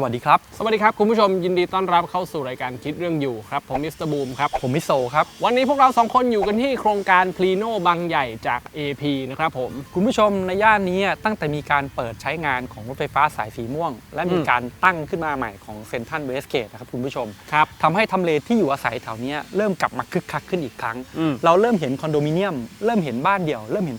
สวัสดีครับ สวัสดีครับ คุณผู้ชมยินดีต้อนรับเข้าสู่รายการคิดเรื่องอยู่ครับ ผมมิสเตอร์บูมครับ ผมมิโซครับ วันนี้พวกเราสองคนอยู่กันที่โครงการพลีโนบางใหญ่จาก AP นะครับผม คุณผู้ชมในย่านนี้ตั้งแต่มีการเปิดใช้งานของรถไฟฟ้าสายสีม่วง และมีอืมการตั้งขึ้นมาใหม่ของเซนทันเวสเกตนะครับคุณผู้ชมครับทำให้ทำเลที่อยู่อาศัยแถวเนี้ยเริ่มกลับมาคึกคักขึ้นอีกครั้งอืมเราเริ่มเห็นคอนโดมิเนียม เริ่มเห็นบ้านเดี่ยว เริ่มเห็น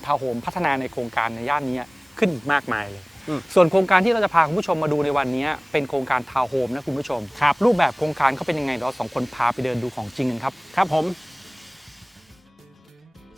ทาวน์โฮมพัฒนาในโครงการในย่านนี้ขึ้นอีกมากมายเลยอืม ส่วนโครงการที่เราจะพาคุณผู้ชมมาดูในวันนี้เป็นโครงการทาวน์โฮมนะคุณผู้ชมครับรูปแบบโครงการเขาเป็นยังไงเดี๋ยวเราสองคนพาไปเดินดูของจริงกันครับครับผม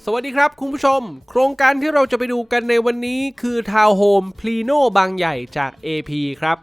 สวัสดีครับคุณผู้ชม โครงการที่เราจะไปดูกันในวันนี้คือทาวน์โฮมพลีโนบางใหญ่จาก AP ครับ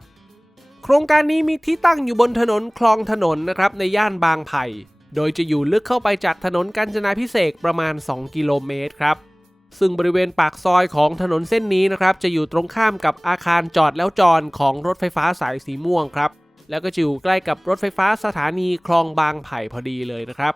โครงการนี้มีที่ตั้งอยู่บนถนนคลองถนนนะครับในย่านบางไผ่โดยจะอยู่ลึกเข้าไปจากถนนกาญจนาพิเศษกประมาณ 2 กิโลเมตรครับ ซึ่งบริเวณปากซอยของถนนเส้นนี้นะครับ จะอยู่ตรงข้ามกับอาคารจอดแล้วจอดของรถไฟฟ้าสายสีม่วงครับ แล้วก็จะอยู่ใกล้กับรถไฟฟ้าสถานีคลองบางไผ่พอดีเลยนะครับ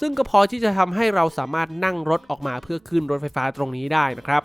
ซึ่งก็พอที่จะทำให้เราสามารถนั่งรถออกมาเพื่อขึ้นรถไฟฟ้าตรงนี้ได้นะครับ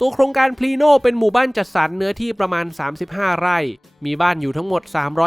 ตัวโครงการพลีโนเป็นหมู่บ้านจัดสรรเนื้อที่ประมาณ 35 ไร่ มีบ้านอยู่ทั้งหมด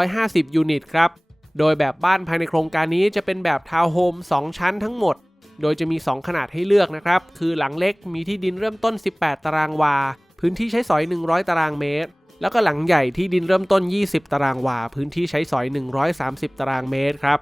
350 ยูนิตครับ โดยแบบบ้านภายในโครงการนี้จะเป็นแบบทาวน์โฮม 2 ชั้นทั้งหมด โดยจะมี 2 ขนาดให้เลือกนะครับ คือหลังเล็กมีที่ดินเริ่มต้น 18 ตารางวา พื้นที่ใช้สอย 100 ตารางเมตร แล้วก็หลังใหญ่ที่ดินเริ่มต้น 20 ตารางวา พื้นที่ใช้สอย 130 ตารางเมตรครับ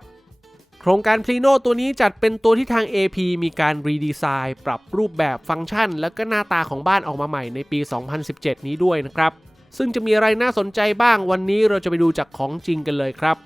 โครงการพลีโนตัวนี้จัดเป็นตัวที่ทาง AP มีการรีดีไซน์ ปรับรูปแบบฟังก์ชัน และก็หน้าตาของบ้านออกมาใหม่ในปี 2017 นี้ด้วยนะครับ ซึ่งจะมีอะไรน่าสนใจบ้างวันนี้เราจะไปดูจากของจริงกันเลยครับ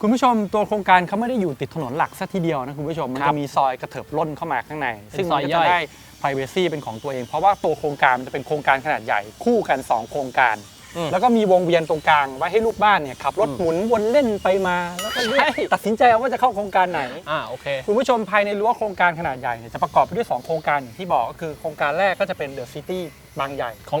คุณผู้ชมตัวโครงการเขาไม่ได้อยู่ติดถนนหลักซะทีเดียวนะคุณผู้ชม มันครัจะบมีซอยกระเถิบล่นเข้ามาข้างในเป็นซึ่งซมัอนยก็ย่จะอยได้ privacy เป็นของตัวเอง เพราะว่าตัวโครงการมันจะเป็นโครงการขนาดใหญ่คู่กัน 2 โครงการอืมแล้วก็มีวงเวียนตรงกลางไว้ให้ลูกบ้านเนี่ยขับรถอืมหมุนวนเล่นไปมา แล้วก็เลือกใช่ตัดสินใจเอาว่าจะเข้าโครงการไหน อ่าโอเค คุณผู้ชมภายในรั้วโครงการขนาดใหญ่เนี่ยจะประกอบไปด้วย2โครงการอย่างที่บอกก็คือโครงการแรกก็จะเป็น The City บางใหญ่ของ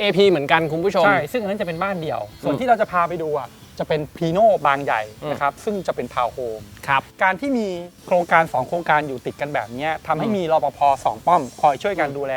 AP เหมือนกันคุณผู้ชม ใช่ ซึ่งอันนั้นจะเป็นบ้านเดี่ยว ส่วนอืมที่เราจะพาไปดูอะ จะเป็นพีโนบางใหญ่อืมนะครับซึ่งจะเป็นทาวน์โฮมครับการที่มีโครงการ 2 โครงการอยู่ติดกันแบบเนี้ยทำให้อืมมีรปภสองป้อม คอยช่วยกันดูแล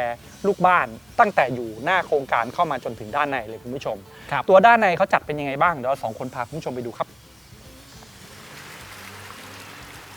ลูกบ้านตั้งแต่อยู่หน้าโครงการเข้ามาจนถึงด้านในเลยคุณผู้ชมครับตัวด้านในเขาจัดเป็นยังไงบ้างเดี๋ยวเราสองคนพาคุณผู้ชมไปดูครับ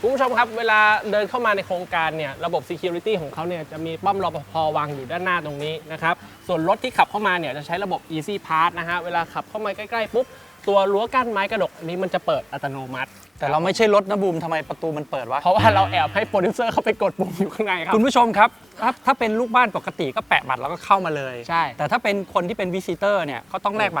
คุณผู้ชมครับเวลาเดินเข้ามาในโครงการเนี่ยระบบ Security ของเขาเนี่ยจะมีป้อมรปภวางอยู่ด้านหน้าตรงนี้นะครับส่วนรถที่ขับเข้ามาเนี่ยจะใช้ระบบ Easy Pass นะฮะเวลาขับเข้ามาใกล้ๆปุ๊บ ตัวรั้วกั้นไม้กระดกอันนี้มันจะเปิดอัตโนมัติ แต่เราไม่ใช่รถนะบูมทำไมประตูมันเปิดวะ เพราะว่าเราแอบให้โปรดิวเซอร์เขาไปกดปุ่มอยู่ข้างในครับ คุณผู้ชมครับถ้าถ้าเป็นลูกบ้านปกติก็แปะบัตรแล้วก็เข้ามาเลย ใช่ แต่ถ้าเป็นคนที่เป็นวิสิเตอร์เนี่ยเขาต้องแลกบั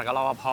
ตรกับรปภ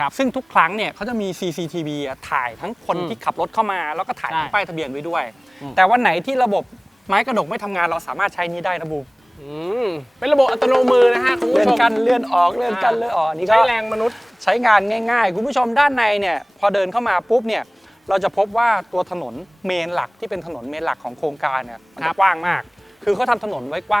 ครับซึ่งทุกครั้งเนี่ยเขาจะมี CCTV อะถ่ายทั้งคนอืมที่ขับรถเข้ามา แล้วก็ถ่ายใช่ทั้งป้ายทะเบียนไว้ด้วย อืม แต่วันไหนที่ระบบไม้กระดกไม่ทำงานเราสามารถใช้นี้ได้นะบูม อืมเป็นระบบอัตโนมือนะฮะคุณเลื่ผู้อนชม กันเลื่อนออกเลื่อนกันเลื่อนออกนี่ก็ใช้แรงมนุษย์ ใช้งานง่าย ๆ คุณผู้ชมด้านในเนี่ยพอเดินเข้ามาปุ๊บเนี่ยเราจะพบว่าตัวถนนเมนหลักที่เป็นถนนเมนหลักของโครงการเนี่ยมันครัจะบกว้างมาก คือเขาทำถนนไว้กว้า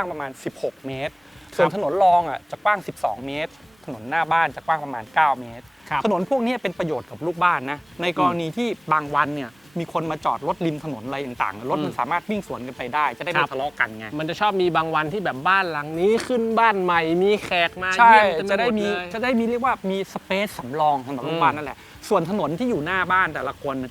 งประมาณ 16 เมตร ส่วนถนนรองอะจะกว้าง 12 เมตร ถนนหน้าบ้านจะกว้างประมาณ 9 เมตร ครับถนนพวกนี้เป็นประโยชน์กับลูกบ้านนะในกรณีที่บางวันเนี่ย มีคนมาจอดรถริมถนนอะไรต่างๆรถมันอืมสามารถวิ่งสวนกันไปได้ จะได้ครัไม่บทะเลาะกันไงมันจะชอบมีบางวันที่แบบบ้านหลังนี้ขึ้นบ้านใหม่มีแขกมาใช่เยี่ยมเต็มปจะได้หดมีเลยจะได้มีเรียกว่ามีสเปซสำรองสำหรับลูอืกมบ้านนั่นแหละส่วนถนนที่อยู่หน้าบ้านแต่ละคนน่ะ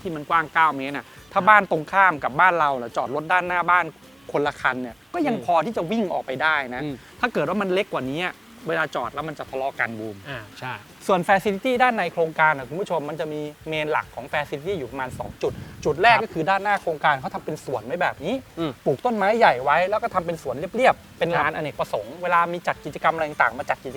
ที่มันกว้าง 9 เมตรน่ะถ้าบ้านตรงข้ามกับบ้านเราน่ะจอดรถด้านหน้าบ้านคนละคันเนี่ยก็ยังอืมพอที่จะวิ่งออกไปได้นะอืมถ้าเกิดว่ามันเล็กกว่านี้เวลาจอดแล้วมันจะทะเลาะกันบูมอ่าใช่ ส่วน f ฟ c i ลิตี้ด้านในโครงการนะคุณผู้ชมมันจะมีเมนหลักของ f ฟ c i ลิตี้อยู่ประมาณ 2 จุด จุดแรกครับก็คือด้านหน้าโครงการเขาทำเป็นสวนไว้แบบนี้ อืมปลูกต้นไม้ใหญ่ไว้ แล้วก็ทำเป็นสวนเรียบๆ เป็นครับลานอเนกประสงค์ เวลามีจัดกิจกรรมอะไรต่างๆ มาจัดกิจ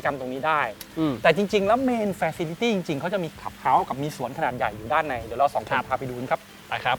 กรรมตรงนี้ได้ อืม แต่จริง ๆ แล้วเมน f ฟ c i ลิตี้จริง ๆ เขาจะมีขับเฮาส์กับมีสวนขนาดใหญ่อยู่ด้านใน เดี๋ยวเราสองคครันบ พาไปดูกันครับ ไปครับ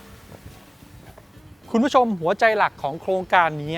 คุณผู้ชมหัวใจหลักของโครงการนี้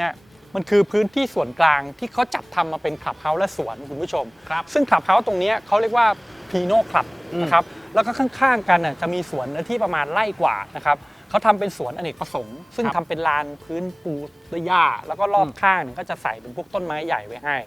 มันคือพื้นที่ส่วนกลางที่เขาจัดทำมาเป็นคลับเฮาส์และสวนคุณผู้ชมครับซึ่งคลับเฮาส์ตรงเนี้ยเขาเรียกว่าพีโน่คลับอืมนะครับแล้วก็ข้างๆกันน่ะจะมีสวนเนื้อที่ประมาณไร่กว่านะครับเขาทำเป็นสวนอเนกประสงค์ ซึ่งทำเป็นลานพื้นปูด้วยหญ้าแล้วก็รอบข้างเนี่ยก็จะใส่เป็นพวกต้นไม้ใหญ่ไว้ให้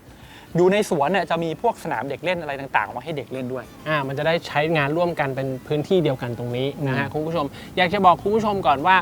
อยู่ในสวนเนี่ยจะมีพวกสนามเด็กเล่นอะไรต่างๆไว้ให้เด็กเล่นด้วย อ่า มันจะได้ใช้งานร่วมกันเป็นพื้นที่เดียวกันตรงนี้นะฮะอืมคุณผู้ชม อยากจะบอกคุณผู้ชมก่อนว่า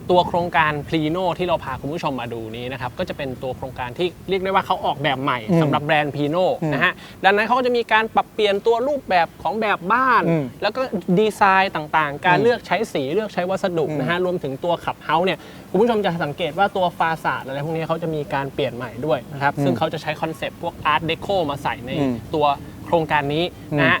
ตัวโครงการพลีโนที่เราพาคุณผู้ชมมาดูนี้นะครับก็จะเป็นตัวโครงการที่เรียกได้ว่าเขาออกแบบใหม่อืมสำหรับแบรนด์พีโนอืมนะฮะดังนั้นเขาก็จะมีการปรับเปลี่ยนตัวรูปแบบของแบบบ้านอืมแล้วก็ดีไซน์ต่างๆ การอืมเลือกใช้สีเลือกใช้วัสดุอืมนะฮะรวมถึงตัวขับเฮาส์เนี่ยคุณผู้ชมจะสังเกตว่าตัวฟาสาดอะไรพวกนี้เขาจะมีการเปลี่ยนใหม่ด้วยนะครับซึ่งเขาจะใช้คอนเซปต์พวกอาร์ตเดโคมาใส่ในอืมตัว โครงการนี้นะฮะ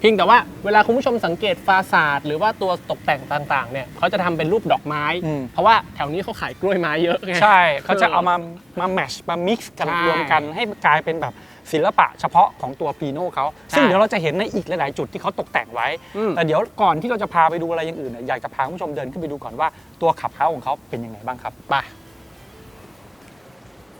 เพียงแต่ว่าเวลาคุณผู้ชมสังเกตฟาสาดหรือว่าตัวตกแต่งต่างๆเนี่ยเขาจะทำเป็นรูปดอกไม้อืมเพราะว่าแถวนี้เขาขายกล้วยไม้เยอะไงใช่เขาจะเอามามาแมชมา mix กันใช่รวมกันให้กลายเป็นแบบศิลปะเฉพาะของตัวปีโน่เขาซึ่งใช่เดี๋ยวเราจะเห็นในอีกหลาย ๆ จุดที่เขาตกแต่งไว้อืมแต่เดี๋ยวก่อนที่เราจะพาไปดูอะไรอย่างอื่นเนี่ยอยากจะพาคุณผู้ชมเดินขึ้นไปดูก่อนว่าตัวขับเฮาส์ของเขาเป็นยังไงบ้างครับไป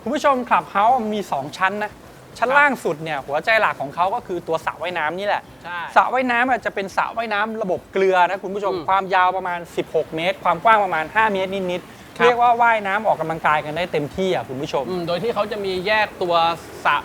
คุณผู้ชมขับเฮาส์มี 2 ชั้นนะ ชั้นล่างสุดเนี่ยหัวใจหลักของเขาก็คือตัวสระว่ายน้ำนี่แหละใช่ สระว่ายน้ำอะจะเป็นสระว่ายน้ำระบบเกลือนะคุณผู้ชมอืมความยาวประมาณ 16 เมตร ความกว้างประมาณ 5 เมตรนิดครัๆบ เรียกว่าว่ายน้ำออกกำลังกายกันได้เต็มที่อะคุณผู้ชม อืมโดยที่เขาจะมีแยกตัวสระ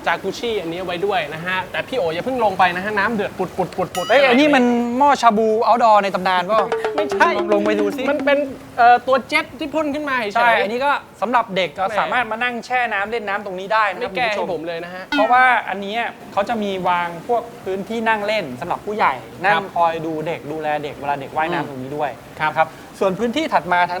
จากุชิอันนี้ไว้ด้วยนะฮะ แต่พี่โออย่าเพิ่งลงไปนะฮะ น้ำเดือดปุดปุดปุดปุดเอ้ยอันนี้มันหม้อชาบูเอาดอในตำนานเปล่า ไม่ใช่ลองลงไปดูสิมันเป็นเอ่อตัวเจ็ตที่พ่นขึ้นมาเฉยๆ ใช่ อันนี้ก็สำหรับเด็กก็แหม่ สามารถมานั่งแช่น้ำเล่นน้ำตรงนี้ได้นะคไม่รับแก้คุณให้ผู้ชผมเลยนะฮะ เพราะว่าอันเนี้ยเขาจะมีวางพวกพื้นที่นั่งเล่นสำหรับผู้ใหญ่ นั่ครังบคอยดูเด็กดูแลเด็กเวลาเด็กว่ายอืมน้ำตรงนี้ด้วยครับครับ ส่วนพื้นที่ถัดมาทาง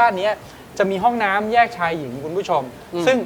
ด้านเนี้ยจะมีห้องน้ำแยกชายหญิงคุณผู้ชมอืมซึ่ง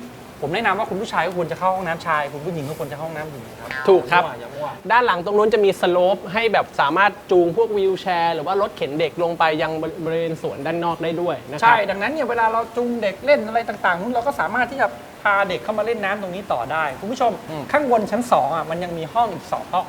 ผมแนะนำว่าคุณผู้ชายก็ควรจะเข้าห้องน้ำชาย คุณผู้หญิงก็ควรจะเข้าห้องน้ำหญิงครับถูกครับอย่ามั่วด้านหลังตรงนู้นจะมีสโลปให้แบบสามารถจูงพวกวีลแชร์ หรือว่ารถเข็นเด็กลงไปยังบริเวณสวนด้านนอกได้ด้วยนะครัใช่ ดังนั้นเนี่ยเวลาเราจูงเด็กเล่นอะไรต่างๆนู้นเราก็สามารถที่จะพาเด็กเข้ามาเล่นน้ำตรงนี้ต่อได้ คุณผู้ชมอืมข้างบนชั้น2อะมันยังมีห้องอีก2ห้อง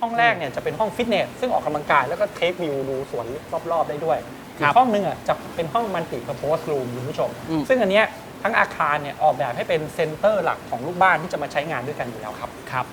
ห้องแรกเนี่ยจะเป็นห้องฟิตเนสซึ่งออกกำลังกายแล้วก็เทควิวดูสวนรอบๆได้ด้วยอีกห้องหนึงอะจะเป็นห้องมันติ p ร r p o s e room คุณผู้ชม อืม ซึ่งอันเนี้ย ทั้งอาคารเนี่ยออกแบบให้เป็นเซ็นเตอร์หลักของลูกบ้านที่จะมาใช้งานด้วยกันอยู่แล้วครับครับ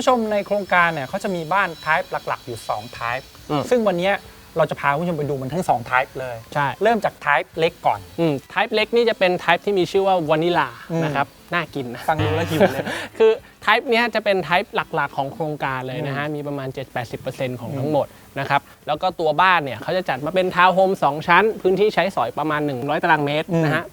ผู้ชมในโครงการเนี่ยเขาจะมีบ้าน type หลัก ๆ อยู่2 type อืมซึ่งวันเนี้ยเราจะพาคุณผู้ชมไปดูมันทั้ง2 type เลย ใช่ เริ่มจาก type เล็กก่อน อืม type เล็กนี่จะเป็น type ที่มีชื่อว่าวานิลาอืมนะครับ น่ากินนะฟังดูแล้วหิวเลย คือ type เนี้ยจะเป็น type หลักๆ ของโครงการเลยนะฮะ มีประมาณ 7-80%ของทั้งหมดนะครับ แล้วก็ตัวบ้านเนี่ยเขาจะจัดมาเป็นทาวน์โฮม2 ชั้น พื้นที่ใช้สอยประมาณ 100 ตารางเมตรอืมนะฮะ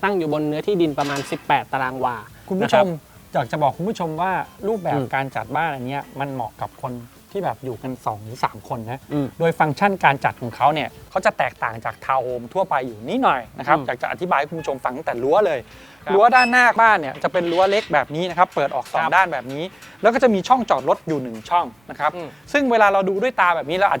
ตั้งอยู่บนเนื้อที่ดินประมาณ 18 ตารางวา คุณผู้ชนะรับม อยากจะบอกคุณผู้ชมว่ารูปแบบอืมการจัดบ้านอันเนี้ยมันเหมาะกับคนที่แบบอยู่กัน2หรือ3คนนะอืม โดยฟังก์ชันการจัดของเขาเนี่ยเขาจะแตกต่างจากทาวน์โฮมทั่วไปอยู่นิดหน่อยนะครับอืมอยากจะอธิบายให้คุณผู้ชมฟังตั้งแต่รั้วเลยครับรั้วด้านหน้าบ้านเนี่ยจะเป็นรั้วเล็กแบบนี้นะครับเปิดออกสองครับด้านแบบนี้ แล้วก็จะมีช่องจอดรถอยู่หนึ่งช่องนะครับอืม ซึ่งเวลาเราดูด้วยตาแบบนี้เราอาจ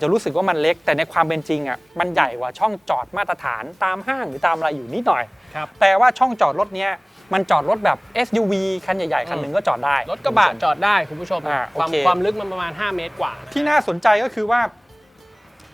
จะรู้สึกว่ามันเล็ก แต่ในความเป็นจริงอะมันใหญ่กว่าช่องจอดมาตรฐานตามห้างหรือตามอะไรอยู่นิดหน่อย ครับ แต่ว่าช่องจอดรถเนี้ย มันจอดรถแบบ SUV คันใหญ่ๆ คันหนึ่งก็จอดได้รถกระบะจอดได้คุณผู้ชมอ่าความโอเค ความลึกมันประมาณ 5 เมตรกว่า ที่น่าสนใจก็คือว่า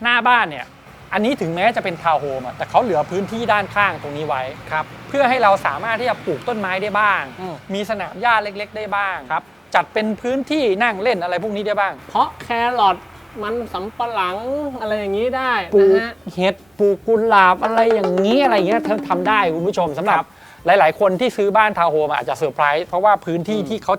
หน้าบ้านเนี่ย อันนี้ถึงแม้จะเป็นทาวน์โฮมอะแต่เขาเหลือพื้นที่ด้านข้างตรงนี้ไว้ ครับ เพื่อให้เราสามารถที่จะปลูกต้นไม้ได้บ้าง อืม มีสนามหญ้าเล็กๆ ได้บ้างครับ จัดเป็นพื้นที่นั่งเล่นอะไรพวกนี้ได้บ้าง เพราะแครอทมันสำปะหลังอะไรอย่างนี้ได้ปลูนะกฮะ เห็ดปลูกกุหลาบอะไรอย่างนี้อะไรอย่างเงี้ยเธอทำได้คุณผู้ชมสำหรับ หลาย ๆ คนที่ซื้อบ้านทาวน์โฮมอาจจะเซอร์ไพรส์เพราะว่าพื้นที่ที่เขา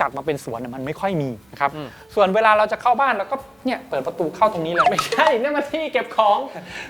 จัดมาเป็นสวนน่ะมันไม่ค่อยมีนะครับอืมส่วนเวลาเราจะเข้าบ้านเราก็เนี่ยเปิดประตูเข้าตรงนี้เลยไม่ใช่นั่นมาที่เก็บของ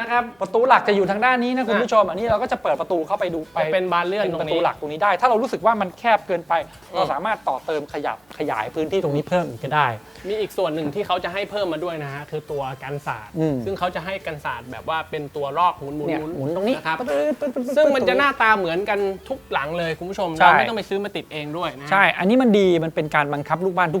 นะครับประตูหลักจะอยู่ทางด้านนี้นะคุณอะผู้ชมอันนี้เราก็จะเปิดประตูเข้าไปดูไปเป็นบานเลื่อนเป็นตรประงตูนี้หลักตรงนี้ได้ ถ้าเรารู้สึกว่ามันแคบเกินไปอืมเราสามารถต่อเติมขยับขยายพื้นที่ตรงนี้เพิ่มอีกก็ได้ มีอีกส่วนหนึ่งที่เขาจะให้เพิ่มมาด้วยนะฮะคือตัวกันศาสตร์อืมซึ่งเขาจะให้กันศาสตร์แบบว่าเป็นตัวรอกหมุนหมุนเนี่ยหมุนตรงนี้นะครับปึ๊ดปึ๊ดปึ๊ดปึ๊ดซึ่งมันจะหน้าตาเหมือนกันทุกหลังเลยคุณผู้ชมใช่เราไม่ต้องไปซื้อมาติดเองด้วยนะฮะใช่ อันนี้มันดีมันเป็นการบังคับลูกบ้านทุ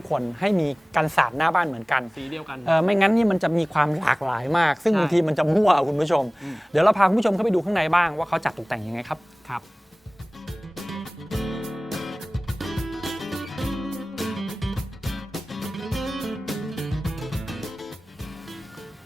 กคนให้มีกันศาสตร์หน้าบ้านเหมือนกันสีเดียวกันเออไม่งั้นนี่มันจะมีความหลากหลายมาก ซึ่งใช่บางทีมันจะมั่วคุณผู้ชมเดี๋ยวเราพาคุณผู้ชมเข้าไปดูข้างในบ้างว่าเขาจัดตกแต่งยังไงครับ ครับ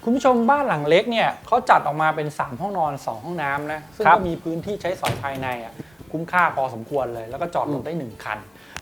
คุณผู้ชมบ้านหลังเล็กเนี่ยเขาจัดออกมาเป็น 3 ห้องนอน 2 ห้องน้ำนะ ซึ่งครับก็มีพื้นที่ใช้สอยภายในอะคุ้มค่าพอสมควรเลย แล้วก็จอดรถได้หนึ่งคัน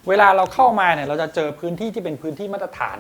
เวลาเราเข้ามาเนี่ยเราจะเจอพื้นที่ที่เป็นพื้นที่มาตรฐาน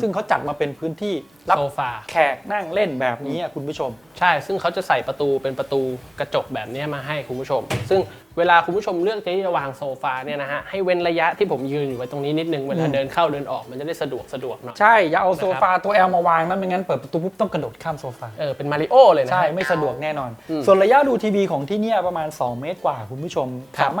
ซึ่งเขาจัดมาเป็นพื้นที่รับโซฟา แขกนั่งเล่นแบบนี้อะคุณผู้ชม ใช่ ซึ่งเขาจะใส่ประตูเป็นประตูกระจกแบบนี้มาให้คุณผู้ชม ซึ่งเวลาคุณผู้ชมเลือกที่จะวางโซฟาเนี่ยนะฮะ ให้เว้นระยะที่ผมยืนอยู่ไว้ตรงนี้นิดนึง เวลาอืมเดินเข้าเดินออกมันจะได้สะดวกสะดวกหน่อย ใช่ อย่าเอาโซฟาตัว L มาวางนะไม่งั้นเปิดประตูปุ๊บต้องกระโดดข้ามโซฟา เออ เป็นมาริโอเลยนะใช่ฮะไม่สะดวกแน่นอนอืมส่วนระยะดูทีวีของที่เนี่ยประมาณ 2 เมตรกว่าคุณผู้ชม ครับ สาม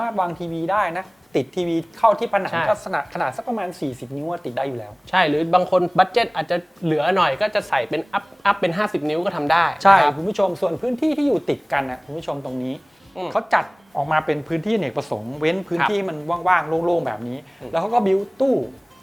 ารถวางทีวีได้นะ ติดทีวีเข้าที่ผนังใช่ ก็ขนาดขนาดสักประมาณ 40 นิ้วอะติดได้อยู่แล้ว ใช่หรือบางคนบัตเจ็ตอาจจะเหลือหน่อยก็จะใส่เป็นอัพอัพเป็น 50 นิ้วก็ทำได้ใช่นะครับ คุณผู้ชมส่วนพื้นที่ที่อยู่ติดกันนะคุณผู้ชมตรงนี้อืมเขาจัดออกมาเป็นพื้นที่อเนกประสงค์เว้นพื้นครับที่มันว่างๆโล่งๆแบบนี้ แล้วเขาก็บิวตู้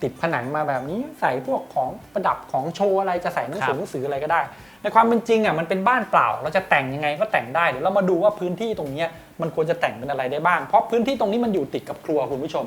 ติดผนังมาแบบนี้ใส่พวกของประดับของโชว์อะไรจะใส่หนังสือหนังสืออะไรก็ได้ ในความเป็นจริงอะมันเป็นบ้านเปล่า เราจะแต่งยังไงก็แต่งได้เดี๋ยวเรามาดูว่าพื้นที่ตรงเนี้ยมันควรจะแต่งเป็นอะไรได้บ้าง เพราะพื้นที่ตรงนี้มันอยู่ติดกับครัวคุณผู้ชม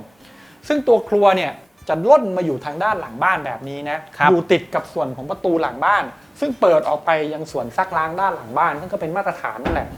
ซึ่งตัวครัวเนี่ยจะล่นมาอยู่ทางด้านหลังบ้านแบบนี้นะครับอยู่ติดกับส่วนของประตูหลังบ้าน ซึ่งเปิดออกไปยังส่วนซักล้างด้านหลังบ้านซึ่งก็เป็นมาตรฐานนั่นแหละ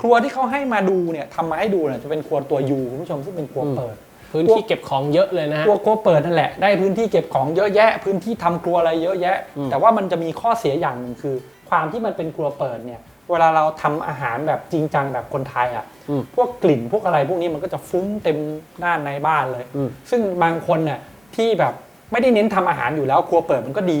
ครัวที่เขาให้มาดูเนี่ยทำมาให้ดูเนี่ยจะเป็นครัวตัวยูคุณผู้ชมซึ่งเป็นครัวเปิด พื้นที่เก็บของเยอะเลยนะฮะ ตัวครัวเปิดนั่นแหละ ได้พื้นที่เก็บของเยอะแยะ พื้นที่ทำครัวอะไรเยอะแยะ อืม แต่ว่ามันจะมีข้อเสียอย่างหนึ่งคือ ความที่มันเป็นครัวเปิดเนี่ย เวลาเราทำอาหารแบบจริงจังแบบคนไทยอะ อืม พวกกลิ่นพวกอะไรพวกนี้มันก็จะฟุ้งเต็มด้านในบ้านเลย อืม ซึ่งบางคนเนี่ยที่แบบไม่ได้เน้นทำอาหารอยู่แล้วครัวเปิดมันก็ดี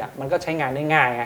อะมันก็ใช้งานได้ง่ายไง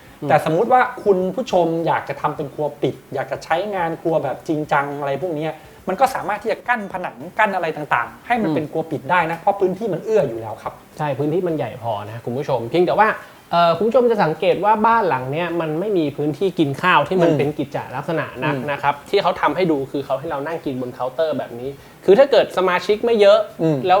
แต่สมมุติว่าคุณผู้ชมอยากจะทำเป็นครัวปิด อยากจะใช้งานครัวแบบจริงจังอะไรพวกเนี้ย มันก็สามารถที่จะกั้นผนังกั้นอะไรต่างๆ ให้มันเป็นครัวปิดได้นะ เพราะพื้นที่มันเอื้ออยู่แล้วครับ ใช่พื้นที่มันใหญ่พอนะคุณผู้ชม เพียงแต่ว่าเอ่อคุณผู้ชมจะสังเกตว่าบ้านหลังเนี้ยมันไม่มีพื้นที่กินข้าวที่มันอืมเป็นกิจจลักษณะนักอืมนะครับที่เขาทำให้ดูคือเขาให้เรานั่งกินบนเคาน์เตอร์แบบนี้ คือถ้าเกิดสมาชิกไม่เยอะอืมแล้ว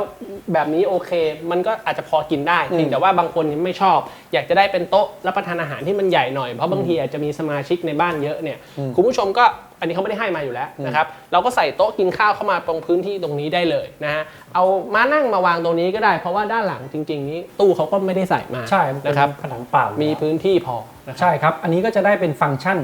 แบบนี้โอเค มันก็อาจจะพอกินได้อืมเพียงแต่ว่าบางคนไม่ชอบ อยากจะได้เป็นโต๊ะรับประทานอาหารที่มันใหญ่หน่อยเพราะบางทีอาจจะมีสมาชิกในบ้านเยอะเนี่ยอืมคุณผู้ชมก็ อันนี้เขาไม่ได้ให้มาอยู่แล้วนะครับเราก็ใส่โต๊ะกินข้าวเข้ามาตรงพื้นที่ตรงนี้ได้เลยนะฮะเอามานั่งมาวางตรงนี้ก็ได้ เพราะว่าด้านหลังจริง ๆ นี้ตู้เขาก็ไม่ได้ใส่มาใช่มันเป็นนะครับผนังเปล่าอยู่มีแล้วพื้นที่พอนะครับใช่ครับ อันนี้ก็จะได้เป็นฟังก์ชัน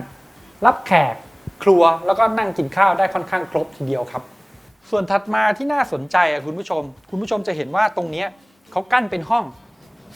รับแขกครัวแล้วก็นั่งกินข้าวได้ค่อนข้างครบทีเดียวครับ ส่วนถัดมาที่น่าสนใจอะคุณผู้ชม คุณผู้ชมจะเห็นว่าตรงเนี้ยเขากั้นเป็นห้อง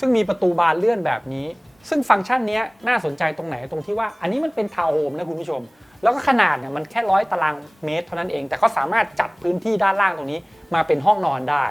ซึ่งมีประตูบานเลื่อนแบบนี้ ซึ่งฟังก์ชันเนี้ยน่าสนใจตรงไหนตรงที่ว่า อันนี้มันเป็นทาวน์โฮมนะคุณผู้ชม แล้วก็ขนาดเนี่ยมันแค่ร้อยตารางเมตรเท่านั้นเอง แต่เขาสามารถจัดพื้นที่ด้านล่างตรงนี้มาเป็นห้องนอนได้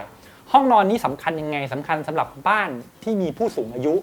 ห้องนอนนี้สำคัญยังไงสำคัญสำหรับบ้านที่มีผู้สูงอายุ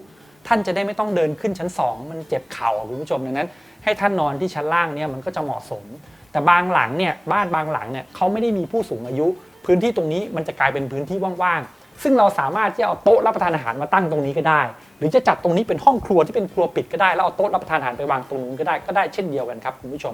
ท่านจะได้ไม่ต้องเดินขึ้นชั้น 2 มันเจ็บเข่าคุณผู้ชมดังนั้น ให้ท่านนอนที่ชั้นล่างเนี่ยมันก็จะเหมาะสม แต่บางหลังเนี่ยบ้านบางหลังเนี่ยเขาไม่ได้มีผู้สูงอายุ พื้นที่ตรงนี้มันจะกลายเป็นพื้นที่ว่างๆซึ่งเราสามารถที่จะเอาโต๊ะรับประทานอาหารมาตั้งตรงนี้ก็ได้ หรือจะจัดตรงนี้เป็นห้องครัวที่เป็นครัวปิดก็ได้แล้วเอาโต๊ะรับประทานอาหารไปวางตรงนู้นก็ได้ก็ได้เช่นเดียวกันครับคุณผู้ชม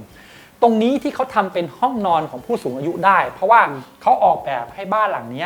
ตรงนี้ที่เขาทำเป็นห้องนอนของผู้สูงอายุได้ เพราะว่าเขาออกแบบให้บ้านหลังนี้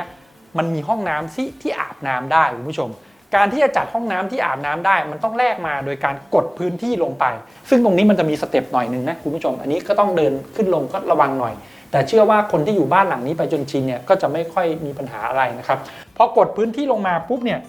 มันมีห้องน้ำที่ที่อาบน้ำได้คุณผู้ชม การที่จะจัดห้องน้ำที่อาบน้ำได้ มันต้องแลกมาโดยการกดพื้นที่ลงไป ซึ่งตรงนี้มันจะมีสเต็ปหน่อยหนึ่งนะคุณผู้ชม อันนี้ก็ต้องเดินขึ้นลงก็ระวังหน่อย แต่เชื่อว่าคนที่อยู่บ้านหลังนี้ไปจนชินเนี่ยก็จะไม่ค่อยมีปัญหาอะไรนะครับพอกดพื้นที่ลงมาปุ๊บเนี่ย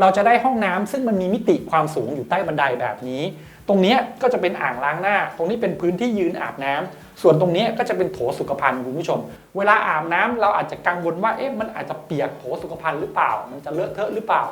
เราจะได้ห้องน้ำซึ่งมันมีมิติความสูงอยู่ใต้บันไดแบบนี้ ตรงนี้ก็จะเป็นอ่างล้างหน้า ตรงนี้เป็นพื้นที่ยืนอาบน้ำส่วนตรงนี้ก็จะเป็นโถสุขภัณฑ์คุณผู้ชม เวลาอาบน้ำเราอาจจะกังวลว่าเอ๊ะมันอาจจะเปียกโถสุขภัณฑ์หรือเปล่า มันจะเลอะเทอะหรือเปล่า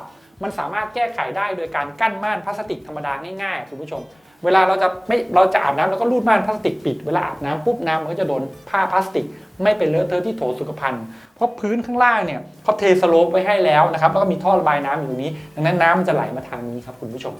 มันสามารถแก้ไขได้โดยการกั้นม่านพลาสติกธรรมดาง่ายๆคุณผู้ชม เวลาเราจะไม่เราจะอาบน้ำเราก็รูดม่านพลาสติกปิด เวลาอาบน้ำปุ๊บน้ำมันก็จะโดนผ้าพลาสติก ไม่เป็นเลอะเทอะที่โถสุขภัณฑ์เพราะพื้นข้างล่างเนี่ยเขาเทสโลปไว้ให้แล้วนะครับแล้วก็มีท่อระบายน้ำอยู่ตรงนี้ ดังนั้นน้ำมันจะไหลมาทางนี้ครับคุณผู้ชม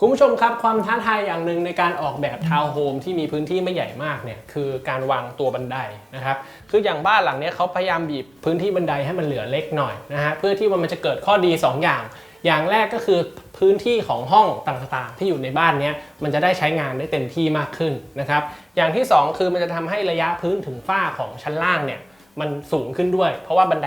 คุณผู้ชมครับความท้าทายอย่างหนึ่งในการออกแบบทาวน์โฮมที่มีพื้นที่ไม่ใหญ่มากเนี่ยคือการวางตัวบันไดนะครับคืออย่างบ้านหลังนี้เขาพยายามบีบพื้นที่บันไดให้มันเหลือเล็กหน่อยนะฮะเพื่อที่ว่ามันจะเกิดข้อดี 2 อย่าง อย่างแรกก็คือพื้นที่ของห้องต่างๆ ที่อยู่ในบ้านนี้มันจะได้ใช้งานได้เต็มที่มากขึ้นนะครับอย่างที่ 2 คือมันจะทำให้ระยะพื้นถึงฝ้าของชั้นล่างเนี่ยมันสูงขึ้นด้วย เพราะว่าบันได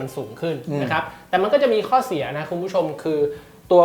มันสูงขึ้นนะครับแต่มันก็จะมีข้อเสียนะคุณผู้ชมคือตัว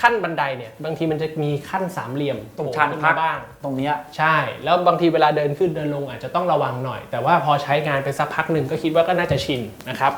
ขั้นบันไดเนี่ยบางทีมันจะมีขั้นสามเหลี่ยมตรงโผล่ชานขึ้นพัมากบ้าง ตรงเนี้ยใช่ แล้วบางทีเวลาเดินขึ้นเดินลงอาจจะต้องระวังหน่อย แต่ว่าพอใช้งานไปสักพักหนึ่งก็คิดว่าก็น่าจะชินนะครับ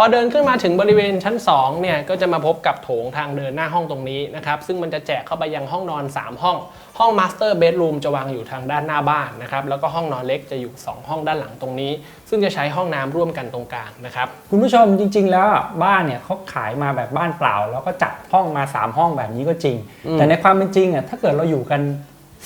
พอเดินขึ้นมาถึงบริเวณชั้น2เนี่ยก็จะมาพบกับโถงทางเดินหน้าห้องตรงนี้นะครับซึ่งมันจะแจกเข้าไปยังห้องนอน 3 ห้อง ห้องมาสเตอร์เบดรูมจะวางอยู่ทางด้านหน้าบ้านนะครับแล้วก็ห้องนอนเล็กจะอยู่ 2 ห้องด้านหลังตรงนี้ ซึ่งจะใช้ห้องน้ำร่วมกันตรงกลางนะครับคุณผู้ชมจริง ๆ แล้วบ้านเนี่ยเขาขายมาแบบบ้านเปล่า แล้วก็จัดห้องมา 3 ห้องแบบนี้ก็จริง แต่ในความเป็นจริงอะถ้าเกิดเราอยู่กัน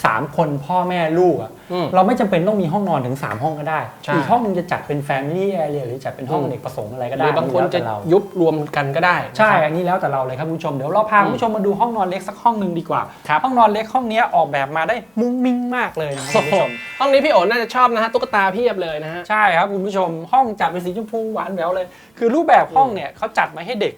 3คนพ่อแม่ลูกอะอืมเราไม่จำเป็นต้องมีห้องนอนถึง3ห้องก็ได้ใช่ อีกห้องนึงจะจัดเป็น Family Area หรือจัดเป็นห้องอืมเด็กประสงค์อะไรก็หได้รือบางคนแล้วจะแต่เรา ยุบรวมกันก็ได้นะใช่ครับ อันนี้แล้วแต่เราเลยครับคุณผู้ชม เดี๋ยวเราพาคุณผู้ชมมาดูห้องนอนเล็กสักห้องหนึ่งดีกว่า ครับ ห้องนอนเล็กห้องเนี้ยออกแบบมาได้มุ้งมิ้งมากเลยนะครับคุณผู้ชม ห้องนี้พี่โอ๋น่าจะชอบนะฮะตุ๊กตาเพียบเลยนะฮะ ใช่ครับคุณผู้ชมห้องจัดเป็นสีชมพูหวานแหววเลย คือรูปแบบห้องเนี่ยเขาจัดมาให้เด็ก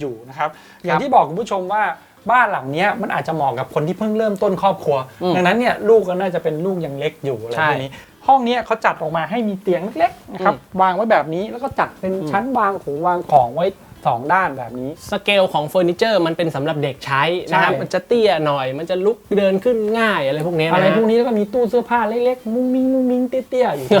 อยู่นะครับ อย่างที่บอกคุณผู้ชมว่า บ้านหลังเนี้ยมันอาจจะเหมาะกับคนที่เพิ่งเริ่มต้นครอบครัวอืมดังนั้นเนี่ยลูกก็น่าจะเป็นลูกยังเล็กอยู่อะไรใช่แบบนี้ ห้องเนี้ยเขาจัดออกมาให้มีเตียงเล็กๆนะครับอืมวางไว้แบบนี้แล้วก็จัดเป็นอืมชั้นวางของวางของไว้สองด้านแบบนี้ สเกลของเฟอร์นิเจอร์มันเป็นสำหรับเด็กใช้นะครับใช่มันจะเตี้ยหน่อย มันจะลุกเดินขึ้นง่ายอะไรพวกเนี้ยนะอะไรฮะพวกนี้แล้วก็มีตู้เสื้อผ้าเล็กๆมุ้งมิ้งมุ้งมิ้งเตี้ยๆอยู่ข้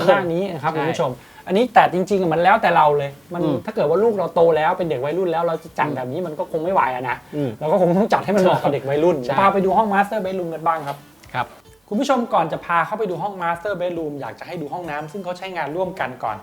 างล่างนี้นะครับใช่คุณผู้ชม อันนี้แต่จริงๆมันแล้วแต่เราเลย มันอืมถ้าเกิดว่าลูกเราโตแล้วเป็นเด็กวัยรุ่นแล้วเราจะจัดแบบนี้มันก็คงไม่ไหวอะนะอืมเราก็คงต้องจัดให้มันเหมาะกับเด็กวัยรุ่นใช่พาไปดูห้องมาสเตอร์เบดรูมกันบ้างครับครับคุณผู้ชมก่อนจะพาเข้าไปดูห้องมาสเตอร์เบดรูมอยากจะให้ดูห้องน้ำซึ่งเขาใช้งานร่วมกันก่อน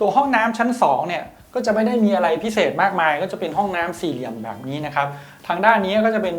ตัวห้องน้ำชั้น2เนี่ยก็จะไม่ได้มีอะไรพิเศษมากมาย ก็จะเป็นห้องน้ำสี่เหลี่ยมแบบนี้นะครับทางด้านนี้ก็จะเป็น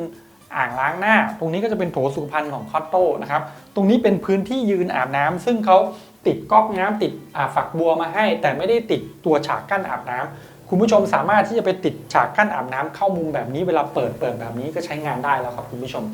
อ่างล้างหน้า ตรงนี้ก็จะเป็นโถสุขภัณฑ์ของคอตโต้นะครับตรงนี้เป็นพื้นที่ยืนอาบน้ำซึ่งเขา ติดก๊อกน้ำติดฝักบัวมาให้ แต่ไม่ได้ติดตัวฉากกั้นอาบน้ำคุณผู้ชมสามารถที่จะไปติดฉากกั้นอาบน้ำเข้ามุมแบบนี้เวลาเปิดเปิดแบบนี้ก็ใช้งานได้แล้วครับคุณผู้ชม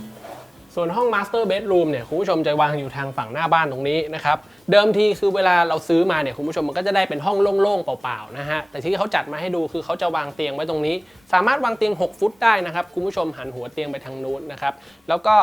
ส่วนห้อง Master Bedroom เนี่ยคุณผู้ชมจะวางอยู่ทางฝั่งหน้าบ้านตรงนี้นะครับเดิมทีคือเวลาเราซื้อมาเนี่ยคุณผู้ชมมันก็จะได้เป็นห้องโล่งๆเปล่าๆนะฮะแต่ที่เขาจัดมาให้ดูคือเขาจะวางเตียงไว้ตรงนี้ สามารถวางเตียง 6 ฟุตได้นะครับคุณผู้ชมหันหัวเตียงไปทางนู้นนะครับแล้วก็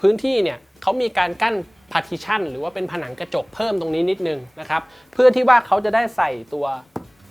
พื้นที่เนี่ยเขามีการกั้น partition หรือว่าเป็นผนังกระจกเพิ่มตรงนี้นิดนึงนะครับ เพื่อที่ว่าเขาจะได้ใส่ตัว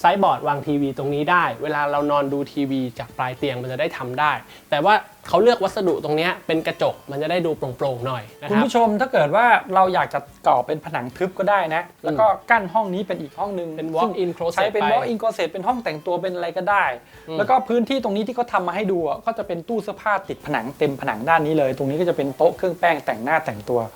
ไซส์บอร์ดวางทีวีตรงนี้ได้ เวลาเรานอนดูทีวี จากปลายเตียงมันจะได้ทำได้ แต่ว่าเขาเลือกวัสดุตรงเนี้ยเป็นกระจกมันจะได้ดูโปร่งๆหน่อยนะคุคณรับผู้ชมถ้าเกิดว่าเราอยากจะก่อเป็นผนังทึบก็ได้นะ แล้วก็กั้นห้องนี้เป็นอีกห้องหนึ่งเป็นซึ่ง walk in closet ใช้เป็นไป walk in closet เป็นห้องแต่งตัวเป็นอะไรก็ได้อืมแล้วก็พื้นที่ตรงนี้ที่เขาทำมาให้ดูอะก็จะเป็นตู้เสื้อผ้าติดผนังเต็มผนังด้านนี้เลย ตรงนี้ก็จะเป็นโต๊ะเครื่องแป้งแต่งหน้าแต่งตัว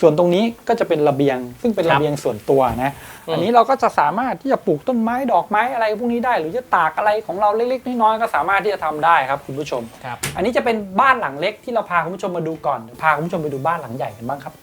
ส่วนตรงนี้ก็จะเป็นระเบียง ซึ่งเป็นระเบียงส่วนตัวนะอืมอันนี้เราก็จะสามารถที่จะปลูกต้นไม้ดอกไม้อะไรพวกนี้ได้ หรือจะตากอะไรของเราเล็กๆน้อยๆก็สามารถที่จะทำได้ครับคุณผู้ชมครับอันนี้จะเป็นบ้านหลังเล็กที่เราพาคุณผู้ชมมาดูก่อนเดี๋ยวพาคุณผู้ชมไปดูบ้านหลังใหญ่กันบ้างครับ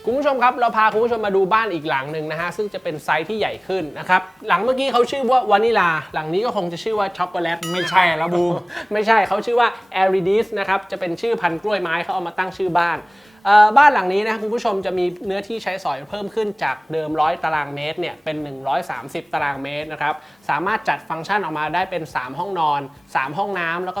คุณผู้ชมครับเราพาคุณผู้ชมมาดูบ้านอีกหลังหนึ่งนะฮะซึ่งจะเป็นไซส์ที่ใหญ่ขึ้นนะครับหลังเมื่อกี้เขาชื่อว่าวานิลา หลังนี้ก็คงจะชื่อว่าช็อกโกแลตไม่ใช่แล้วบูมไม่ใช่เขาชื่อว่า a r i d i s นะครับจะเป็นชื่อพันธุ์กล้วยไม้เขาเอามาตั้งชื่อบ้านเอ่อ บ้านหลังนี้นะครับคุณผู้ชมจะมีเนื้อที่ใช้สอยเพิ่มขึ้นจากเดิม 100 ตารางเมตรเนี่ยเป็น 130 ตารางเมตรนะครับสามารถจัดฟังก์ชันออกมาได้เป็น 3 ห้องนอน 3 ห้องน้ำแล้วก็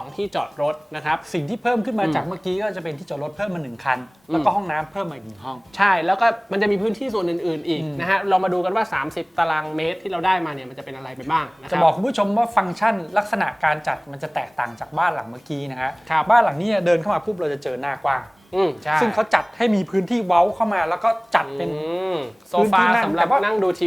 2 ที่จอดรถนะครับ สิ่งที่เพิ่มขึ้นมาอืมจากเมื่อกี้ก็จะเป็นที่จอดรถเพิ่มมาหนึ่งคัน แล้วก็ห้องน้ำเพิ่มมาอีกหนึ่งห้อง ใช่แล้วก็มันจะมีพื้นที่ส่วนอื่น ๆ อีกอืมนะฮะเรามาดูกันว่า 30 ตารางเมตรที่เราได้มาเนี่ยมันจะเป็นอะไรไปบ้างนะคจะรับบอกคุณผู้ชมว่าฟังก์ชันลักษณะการจัดมันจะแตกต่างจากบ้านหลังเมื่อกี้นะฮะครับบ้านหลังนี้เดินเข้ามาปุ๊บเราจะเจอหน้ากว้าง อืมใช่ซึ่งเขาจัดให้มีพื้นที่เว้าเข้ามาแล้วก็จัดเป็น อืมโซพื้นที่ฟานั่งสำหรับแต่ว่านั่งดูที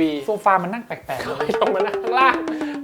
วีโซฟามันนั่งแปลกๆเลย ไม่ต้องมานั่งข้างล่าง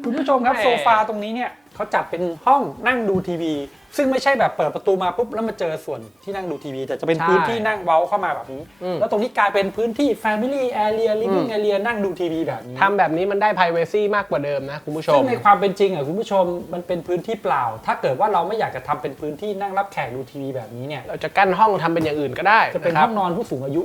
คุณผู้ชมครับแหม่ โซฟาตรงนี้เนี่ย เขาจัดเป็นห้องนั่งดูทีวี ซึ่งไม่ใช่แบบเปิดประตูมาปุ๊บแล้วมาเจอส่วนที่นั่งดูทีวี แต่จะเป็นใช่พื้นที่นั่งเว้าเข้ามาแบบนี้ อืม แล้วตรงนี้กลายเป็นพื้นที่ Family Area Living อืม Area นั่งดูทีวีแบบนี้ ทำแบบนี้มันได้ privacy มากกว่าเดิมนะคุณผู้ชซึ่ม งในความเป็นจริงอะคุณผู้ชมมันเป็นพื้นที่เปล่า ถ้าเกิดว่าเราไม่อยากจะทำเป็นพื้นที่นั่งรับแขกดูทีวีแบบนี้เนี่ย เราจะกั้นห้องทำเป็นอย่างอื่นก็ได้จะเป็นคห้รับ องนอนผู้สูงอายุ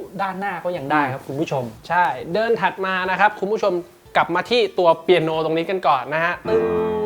ด้านหน้าก็ยังได้ครับคุณผู้ชม ใช่ เดินถัดมานะครับ คุณผู้ชมกลับมาที่ตัวเปียโนตรงนี้กันก่อนนะฮะตึ้ง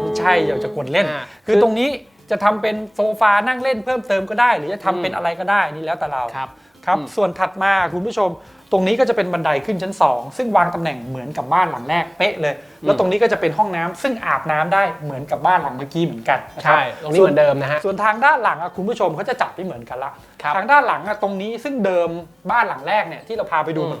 ไม่ ใช่อยากจะกดเล่น อ่าคือคือตรงนี้จะทำเป็นโซฟานั่งเล่นเพิ่มเติมก็ได้ หรือจะทำเป็นอะไรก็ได้นี่แล้วแต่เรา ครับ ครับอืม ส่วนถัดมาคุณผู้ชม ตรงนี้ก็จะเป็นบันไดขึ้นชั้น 2 ซึ่งวางตำแหน่งเหมือนกับบ้านหลังแรกเป๊ะเลย แล้วตรงนี้ก็จะเป็นห้องน้ำซึ่งอาบน้ำได้เหมือนกับบ้านหลังเมื่อกี้เหมือนกันนะครัใช่ ตรงนี้เหมือนเดิมนะฮะ ส่วนทางด้านหลังอะคุณผู้ชมเขาจะจัดไม่เหมือนกันละครับทางด้านหลังอะตรงนี้ซึ่งเดิมบ้านหลังแรกเนี่ยที่เราพาไปดูอืมมัน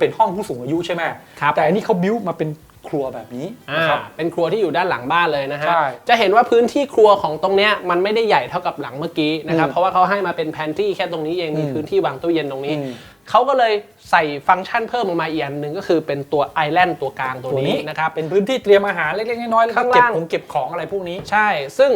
เป็นห้องผู้สูงอายุใช่ไหมครับ แต่อันนี้เขาบิ้วมาเป็น ครัวแบบนี้อ่านะครับ เป็นครัวที่อยู่ด้านหลังบ้านเลยนะฮะ ใช่จะเห็นว่าพื้นที่ครัวของตรงเนี้ยมันไม่ได้ใหญ่เท่ากับหลังเมื่อกี้นะครับ อืมเพราะว่าเขาให้มาเป็นแพนทรีแค่ตรงนี้เอง มีอืมพื้นที่วางตู้เย็นตรงนี้ อืมเขาก็เลยใส่ฟังก์ชันเพิ่มออกมาอีกอันหนึ่งก็คือเป็นตัวไอแลนด์ตัวกลางตัวนี้ นะครับ เป็นพื้นที่เตรียมอาหารเล็กๆน้อยๆแล้วก็ข้างเก็บล่าง ของเก็บของอะไรพวกนี้ ใช่ ซึ่ง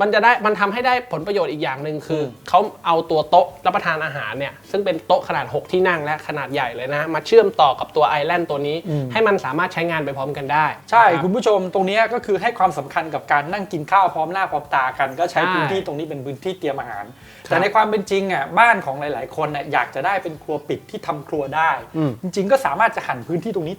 มันจะได้มันทำให้ได้ผลประโยชน์อีกอย่างหนึ่งคืออเขาเอาตัวโต๊ะรับประทานอาหารเนี่ยซึ่งเป็นโต๊ะขนาด 6 ที่นั่งและขนาดใหญ่เลยนะ มาเชื่อมต่อกับตัวไอแลนด์ตัวนี้อืมให้มันสามารถใช้งานไปพร้อมกันได้ใช่ นะครับ คุณผู้ชมตรงเนี้ยก็คือให้ความสำคัญกับการนั่งกินข้าวพร้อมหน้าพร้อมตากัน ก็ใช้ใช่พื้นที่ตรงนี้เป็นพื้นที่เตรียมอาหารครับแต่ในความเป็นจริงอะบ้านของหลาย ๆ คนน่ะอยากจะได้เป็นครัวปิดที่ทำครัวได้ อืม จริง ๆ ก็สามารถจะหันพื้นที่ตรงนี้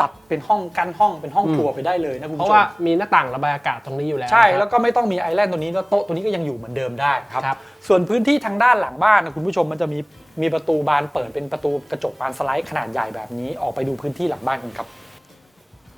ตัดเป็นห้องกั้นห้องเป็นห้องอืมครัวไปได้เลยนะคุณเพผู้ราะชว่ามมีหน้าต่างระบายอากาศตรงนี้อยู่แล้วใช่นะครับ แล้วก็ไม่ต้องมีไอแลนด์ตัวนี้แล้วโต๊ะตัวนี้ก็ยังอยู่เหมือนเดิมได้ครับ ครับ ส่วนพื้นที่ทางด้านหลังบ้านนะคุณผู้ชมมันจะมีมีประตูบานเปิดเป็นประตูกระจกบานสไลด์ขนาดใหญ่แบบนี้ออกไปดูพื้นที่หลังบ้านกันครับ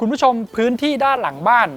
คุณผู้ชมพื้นที่ด้านหลังบ้าน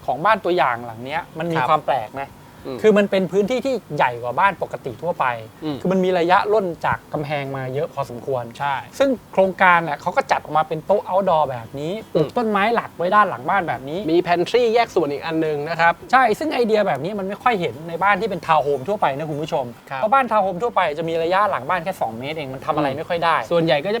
ของบ้านตัวอย่างหลังเนี้ยมันมีครับ ความแปลกนะอืม คือมันเป็นพื้นที่ที่ใหญ่กว่าบ้านปกติทั่วไปอืมคือมันมีระยะล่นจากกำแพงมาเยอะพอสมควร ใช่ ซึ่งโครงการเน่ยเขาก็จัดออกมาเป็นโต๊ะ outdoor แบบนี้ปลูกอืมต้นไม้หลักไว้ด้านหลังบ้านแบบนี้ มีแพนทรีแยกส่วนอีกอันหนึงนะครับ ใช่ ซึ่งไอเดียแบบนี้มันไม่ค่อยเห็นในบ้านที่เป็นทาวน์โฮมทั่วไปนะคุณผู้ชมครับเพราะบ้านทาวน์โฮมทั่วไปจะมีระยะหลังบ้านแค่ 2 เมตรเองมันทำอะไรอืมไม่ค่อยได้ ส่วนใหญ่ก็จะ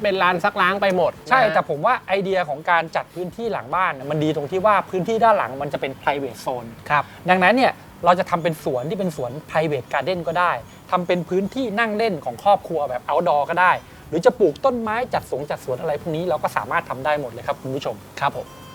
เป็นลานซักล้างไปหมด ใช่นะฮะแต่ผมว่าไอเดียของการจัดพื้นที่หลังบ้านน่ะมันดีตรงที่ว่าพื้นที่ด้านหลังมันจะเป็น private zone ครับดังนั้นเนี่ย เราจะทำเป็นสวนที่เป็นสวน private garden ก็ได้ทำเป็นพื้นที่นั่งเล่นของครอบครัวแบบ outdoor ก็ได้ หรือจะปลูกต้นไม้จัดสวนจัดสวนอะไรพวกนี้เราก็สามารถทำได้หมดเลยครับคุณผู้ชมครับผม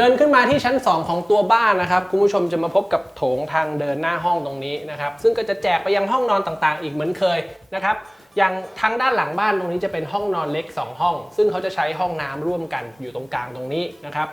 ดินขึ้นมาที่ชั้น 2 ของตัวบ้านนะครับคุณผู้ชมจะมาพบกับโถงทางเดินหน้าห้องตรงนี้นะครับซึ่งก็จะแจกไปยังห้องนอนต่างๆ อีกเหมือนเคยนะครับอย่างทางด้านหลังบ้านตรงนี้จะเป็นห้องนอนเล็ก 2 ห้อง ซึ่งเขาจะใช้ห้องน้ำร่วมกันอยู่ตรงกลางตรงนี้นะครับ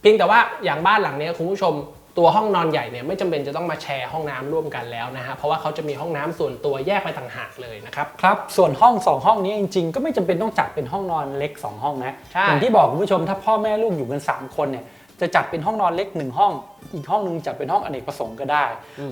เพียงแต่ว่าอย่างบ้านหลังเนี้ยคุณผู้ชมตัวห้องนอนใหญ่เนี่ยไม่จำเป็นจะต้องมาแชร์ห้องน้ำร่วมกันแล้วนะฮะเพราะว่าเขาจะมีห้องน้ำส่วนตัวแยกไปต่างหากเลยนะครับครับส่วนห้อง 2 ห้องนี้จริงๆ ก็ไม่จำเป็นต้องจัดเป็นห้องนอนเล็ก 2 ห้องนะใช่อย่างที่บอกคุณผู้ชมถ้าพ่อแม่ลูกอยู่กัน 3 คนเนี่ย จะจัดเป็นห้องนอนเล็ก1ห้อง อีกห้องหนึงจัดเป็นห้องอเนกประสงค์ก็ได้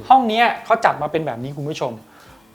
ห้องเนี้ยเขาจัดมาเป็นแบบนี้คุณผู้ชม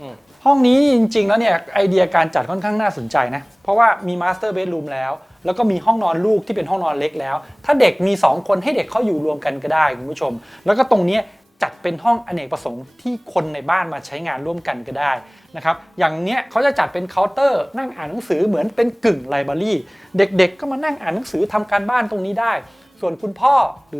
อืมห้องนี้จริง ๆ แล้วเนี่ยไอเดียการจัดค่อนข้างน่าสนใจนะ เพราะว่ามีมาสเตอร์เบดรูมแล้ว แล้วก็มีห้องนอนลูกที่เป็นห้องนอนเล็กแล้ว ถ้าเด็กมี 2 คนให้เด็กเขาอยู่รวมกันก็ได้คุณผู้ชม แล้วก็ตรงเนี้ยจัดเป็นห้องอเนกประสงค์ที่คนในบ้านมาใช้งานร่วมกันก็ได้นะครับ อย่างเนี้ยเขาจะจัดเป็นเคาน์เตอร์นั่งอ่านหนังสือเหมือนเป็นกึ่งไลบรารีเด็กๆ ก็มานั่งอ่านหนังสือทำการบ้านตรงนี้ได้ ส่วนคุณพ่อหรื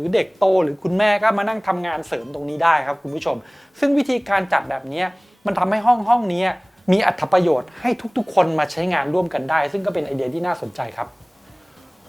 อเด็กโตหรือคุณแม่ก็มานั่งทำงานเสริมตรงนี้ได้ครับคุณผู้ชม ซึ่งวิธีการจัดแบบนี้มันทำให้ห้องห้องนี้มีอัตประโยชน์ให้ทุกๆ คนมาใช้งานร่วมกันได้ ซึ่งก็เป็นไอเดียที่น่าสนใจครับ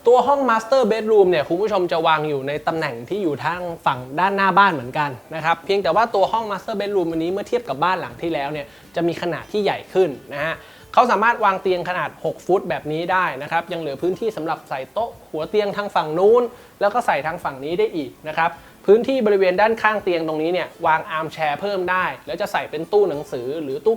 ตัวห้อง Master Bedroom เนี่ยคุณผู้ชมจะวางอยู่ในตำแหน่งที่อยู่ทางฝั่งด้านหน้าบ้านเหมือนกันนะครับเพียงแต่ว่าตัวห้อง Master Bedroom อันนี้เมื่อเทียบกับบ้านหลังที่แล้วเนี่ยจะมีขนาดที่ใหญ่ขึ้นนะฮะ เขาสามารถวางเตียงขนาด 6 ฟุตแบบนี้ได้นะครับยังเหลือพื้นที่สำหรับใส่โต๊ะหัวเตียงทางฝั่งนู้น แล้วก็ใส่ทางฝั่งนี้ได้อีกนะครับพื้นที่บริเวณด้านข้างเตียงตรงนี้เนี่ยวางอาร์มแชร์เพิ่มได้ แล้วจะใส่เป็นตู้หนังสือ หรือตู้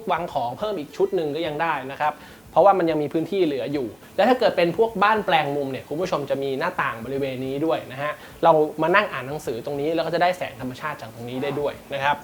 วางของเพิ่มอีกชุดหนึ่งก็ยังได้นะครับเพราะว่ามันยังมีพื้นที่เหลืออยู่ และถ้าเกิดเป็นพวกบ้านแปลงมุมเนี่ยคุณผู้ชมจะมีหน้าต่างบริเวณนี้ด้วยนะฮะ เรามานั่งอ่านหนังสือตรงนี้แล้วก็จะได้แสงธรรมชาติจากตรงนี้ได้ด้วยนะครับ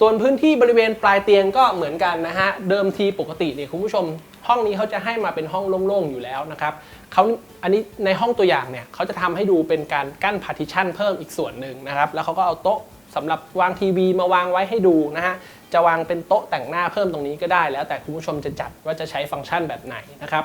ส่วนพื้นที่บริเวณปลายเตียงก็เหมือนกันนะฮะ เดิมทีปกติเนี่ยคุณผู้ชม ห้องนี้เขาจะให้มาเป็นห้องโล่งๆอยู่แล้วนะครับเขาอันนี้ในห้องตัวอย่างเนี่ยเขาจะทำให้ดูเป็นการกั้น partition เพิ่มอีกส่วนหนึ่งนะครับ แล้วเขาก็เอาโต๊ะสำหรับวางทีวีมาวางไว้ให้ดูนะฮะ จะวางเป็นโต๊ะแต่งหน้าเพิ่มตรงนี้ก็ได้แล้วแต่คุณผู้ชมจะจัดว่าจะใช้ฟังก์ชันแบบไหนนะครับ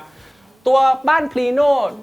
ตัวบ้านพลีโน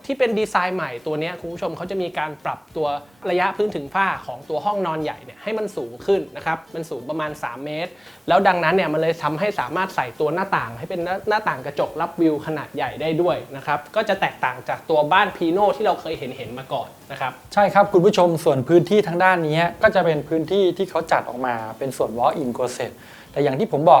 ที่เป็นดีไซน์ใหม่ตัวนี้คุณผู้ชมเขาจะมีการปรับตัวระยะพื้นถึงฝ้าของตัวห้องนอนใหญ่เนี่ยให้มันสูงขึ้นนะครับมันสูงประมาณ 3 เมตร แล้วดังนั้นเนี่ยมันเลยทำให้สามารถใส่ตัวหน้าต่าง ให้เป็นหน้าหน้าต่างกระจกรับวิวขนาดใหญ่ได้ด้วยนะครับก็จะแตกต่างจากตัวบ้านพลีโนที่เราเคยเห็นเห็นมาก่อนนะครับใช่ครับคุณผู้ชมส่วนพื้นที่ทางด้านนี้ก็จะเป็นพื้นที่ที่เขาจัดออกมาเป็นส่วน walk in closet แต่อย่างที่ผมบอก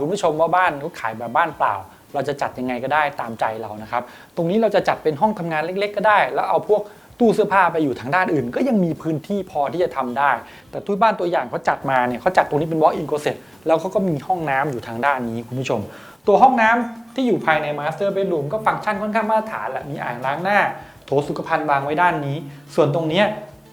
คุณผู้ชมว่าบ้านเขาขายแบบบ้านเปล่า เราจะจัดยังไงก็ได้ตามใจเรานะครับ ตรงนี้เราจะจัดเป็นห้องทำงานเล็ก ๆ ก็ได้ แล้วเอาพวกตู้เสื้อผ้าไปอยู่ทางด้านอื่น ก็ยังมีพื้นที่พอที่จะทำได้ แต่ตู้บ้านตัวอย่างเขาจัดมาเนี่ยเขาจัดตรงนี้เป็น walk in closet แล้วเขาก็มีห้องน้ำอยู่ทางด้านนี้คุณผู้ชม ตัวห้องน้ำที่อยู่ภายใน master bedroom ก็ฟังก์ชันค่อนข้างมาตรฐานแหละมีอ่างล้างหน้า โถสุขภัณฑ์วางไว้ด้านนี้ ส่วนตรงนี้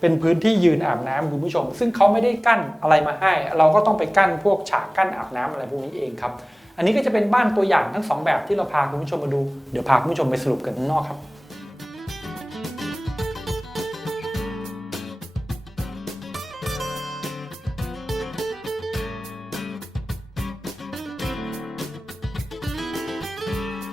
เป็นพื้นที่ยืนอาบน้ำคุณผู้ชม ซึ่งเขาไม่ได้กั้นอะไรมาให้ เราก็ต้องไปกั้นพวกฉากกั้นอาบน้ำอะไรพวกนี้เองครับ อันนี้ก็จะเป็นบ้านตัวอย่างทั้งสองแบบที่เราพาคุณผู้ชมมาดู เดี๋ยวพาคุณผู้ชมไปสรุปกันข้างนอกครับ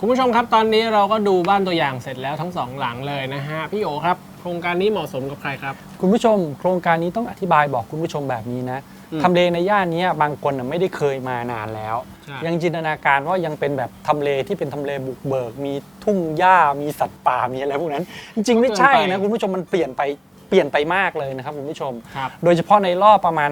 คุณผู้ชมครับตอนนี้เราก็ดูบ้านตัวอย่างเสร็จแล้วทั้งสองหลังเลยนะฮะพี่โอครับ รงการนี้เหมาะสมกับใครครับ คุณผู้ชม โครงการนี้ต้องอธิบายบอกคุณผู้ชมแบบนี้นะอืมทำเลในย่านนี้บางคนน่ะไม่ได้เคยมานานแล้วใช่ยังจินตนาการว่ายังเป็นแบบทำเลที่เป็นทำเลบุกเบิก มีทุ่งหญ้ามีสัตว์ป่ามีอะไรพวกนั้น จริงๆไม่ใช่นะคุณผู้ชมมันเปลี่ยนไปเปลี่ยนไปมากเลยนะครับคุณผู้ชมครับโดยเฉพาะในรอบประมาณ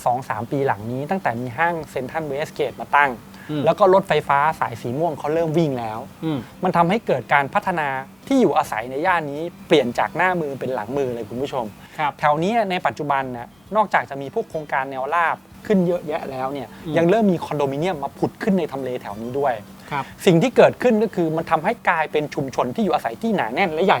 2-3 ปีหลังนี้ ตั้งแต่มีห้างเซ็นทรัลเวสเกตมาตั้งอืม แล้วก็รถไฟฟ้าสายสีม่วงเขาเริ่มวิ่งแล้วอืมมันทำให้เกิดการพัฒนาที่อยู่อาศัยในย่านนี้เปลี่ยนจากหน้ามือเป็นหลังมือเลยคุณผู้ชมครับแถวนี้ในปัจจุบันนะนอกจากจะมีพวกโครงการแนวราบขึ้นเยอะแยะแล้วเนี่ยอืมยังเริ่มมีคอนโดมิเนียมมาผุดขึ้นในทำเลแถวนี้ด้วยครับสิ่งที่เกิดขึ้นก็คือมันทำให้กลายเป็นชุมชนที่อยู่อาศัยที่หนาแน่นและใหญ่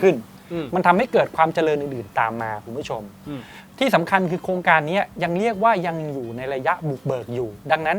ขึ้นอื มมันทำให้เกิดความเจริญอื่นๆตามมาคุณผู้ชมอืมที่สำคัญคือโครงการนี้ยังเรียกว่ายังอยู่ในระยะบุกเบิกอยู่ ดังนั้น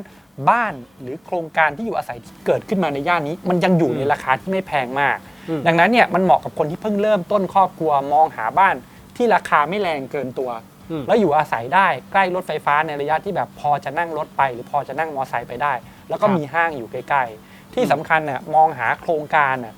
บ้านหรือโครงการที่อยู่อาศัยที่เกิดขึ้นมาในย่านนี้ มันยังอยู่ในราคาที่ไม่แพงมากอืมดังนั้นเนี่ยมันเหมาะกับคนที่เพิ่งเริ่มต้นครอบครัวมองหาบ้านที่ราคาไม่แรงเกินตัวอืมแล้วอยู่อาศัยได้ใกล้รถไฟฟ้าในระยะที่แบบพอจะนั่งรถไป หรือพอจะนั่งมอเตอร์ไซค์ไปได้ แล้วก็ครับมีห้างอยู่ใกล้ ๆ ที่สำคัญน่ะมองหาโครงการน่ะ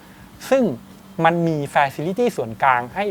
ซึ่ง มันมีฟ a ซิลิตี้ส่วนกลางให้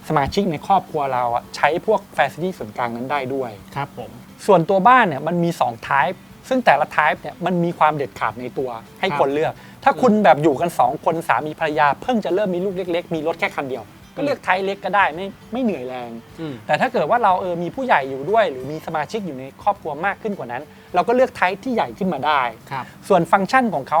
สมาชิกในครอบครัวเราอะใช้พวกฟ a ซิลิตี้ส่วนกลางนั้นได้ด้วย ครับผม ส่วนตัวบ้านเนี่ยมันมี2 type ซึ่งแต่ละ type เนี่ยมันมีความเด็ดขาดในตัวให้ครับ คนเลือก ถ้าคุณแบบอยู่กัน 2 คนสามีภรรยาเพิ่งจะเริ่มมีลูกเล็กๆ มีรถแค่คันเดียว ก็เลือกไทป์เล็กก็ได้ไม่ไม่เหนื่อยแรง อืม แต่ถ้าเกิดว่าเราเออมีผู้ใหญ่อยู่ด้วย หรือมีสมาชิกอยู่ในครอบครัวมากขึ้นกว่านั้น เราก็เลือกไทป์ที่ใหญ่ขึ้นมาได้ ครับ ส่วนฟังก์ชันของเขา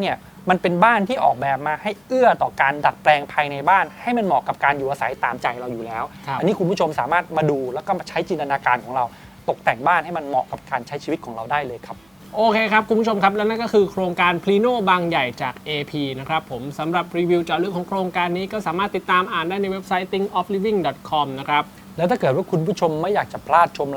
เนี่ย มันเป็นบ้านที่ออกแบบมาให้เอื้อต่อการดัดแปลงภายในบ้าน ให้มันเหมาะกับการอยู่อาศัยตามใจเราอยู่แล้ว ครับ อันนี้คุณผู้ชมสามารถมาดูแล้วก็มาใช้จินตนาการของเรา ตกแต่งบ้านให้มันเหมาะกับการใช้ชีวิตของเราได้เลยครับ โอเคครับ คุณผู้ชมครับ แล้วนั่นก็คือโครงการพลีโนบางใหญ่จาก AP นะครับผมสำหรับรีวิวเจาะลึกของโครงการนี้ก็สามารถติดตามอ่านได้ในเว็บไซต์ thinkofliving.com นะครับ แล้วถ้าเกิดว่าคุณผู้ชมไม่อยากจะพลาดชม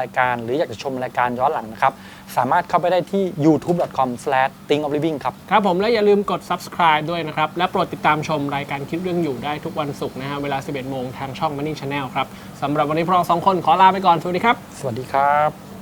รายการ หรืออยากจะชมรายการย้อนหลังนะครับ สามารถเข้าไปได้ที่ youtube.com/thinkofliving ครับ ครับผมและอย่าลืมกด subscribe ด้วยนะครับ และโปรดติดตามชมรายการคิดเรื่องอยู่ได้ทุกวันศุกร์นะฮะเวลา 11โมงทางช่อง Money Channel ครับสำหรับวันนี้พวกเราสองคนขอลาไปก่อนสวัสดีครับ สวัสดีครับ